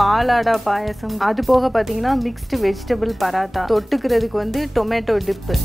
பாலாடா பாயாசம். அது போக பார்த்தீங்கன்னா மிக்ஸ்டு வெஜிடபிள் பராத்தா. தொட்டுக்கிறதுக்கு வந்து டொமேட்டோ டிப்பு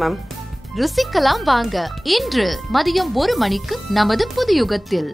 மேம் ருசிக்கலாம் வாங்க. இன்று மதியம் ஒரு மணிக்கு நமது புது யுகத்தில்